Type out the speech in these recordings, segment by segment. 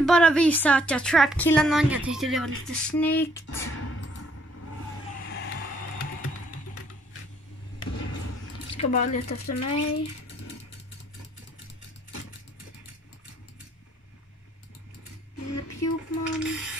vill bara visa att jag trap-killade någon. Jag tyckte det var lite snyggt. Ska bara leta efter mig. Pupman. Ek.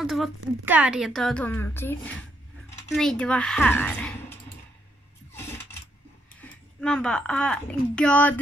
Ja, det var där jag dödade honom typ. Nej, det var här. Man bara, ah, God,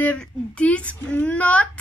this not.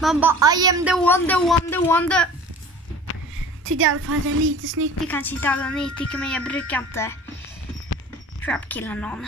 Man bara, I am the one, the one, the one, the. Tyckte i alla fall att det är lite snyggt. Det kanske inte alla ni tycker, men jag brukar inte trap-killa någon.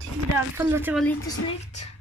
Tyckte i alla fall att det var lite snyggt.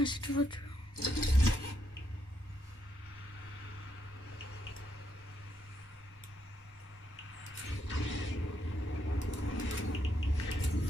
Kanske det var du.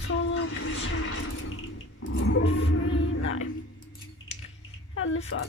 Follow kanske. Free, nej. I alla fall.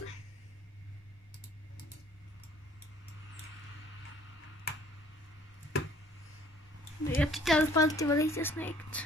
Jag tyckte i alla fall att det var lite snyggt.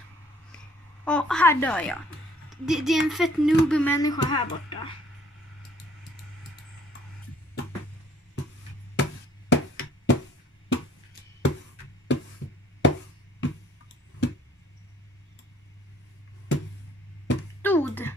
Ja, här dör jag. Det, det är en fett noobig människa här borta. Dod.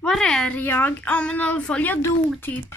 Var är jag? Ja men i alla fall, jag dog typ.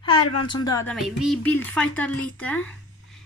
Här var han som dödade mig. Vi bildfightade lite.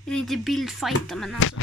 Eller inte bildfighta men alltså.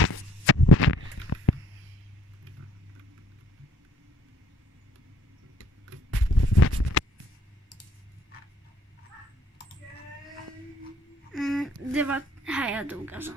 Mm, det var här jag dog alltså.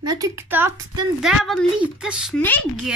Men jag tyckte att den där var lite snygg.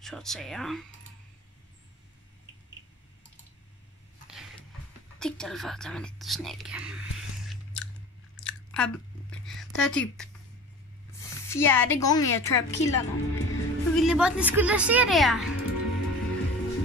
Så att säga. Tyckte i alla fall att den var lite snygg. Det Det är typ fjärde gången jag trap-killar någon. Jag ville bara att ni skulle se det.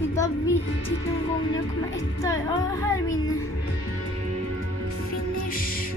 Jag bara titta typ någon gång när jag kommer etta. Ja, här är min finish.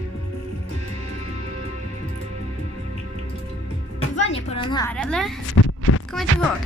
Vann jag på den här eller? Kommer inte ihåg.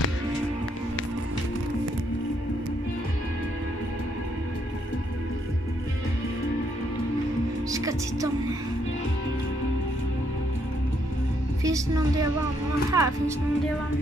Ska titta om. Finns det någon där här finns det någon där jag.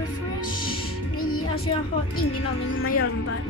Refresh. Nej, alltså jag har ingen aning om man gör den där.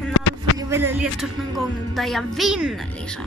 Men i alla fall, jag vill leta upp någon gång där jag vinner liksom.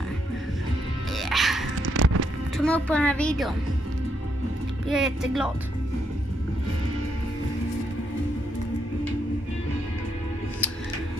Yeah. Tumme upp på den här videon. Jag är jätteglad.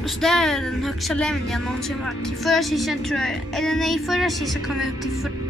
Så det är den högsta leveln jag någonsin varit. I förra säsongen tror jag, eller nej, i förra säsongen kom jag upp till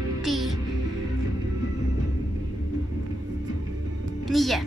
9.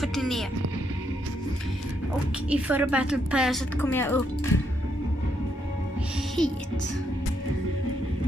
49. Och i förra Battle Passet kom jag upp hit.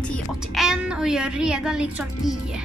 Till 81 och jag är redan liksom i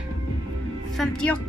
58.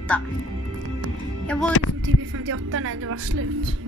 Jag var liksom typ i 58 när det var slut.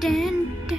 Den, den.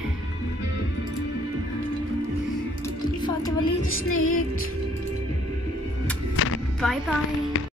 Fan, det var lite snyggt. Bye bye.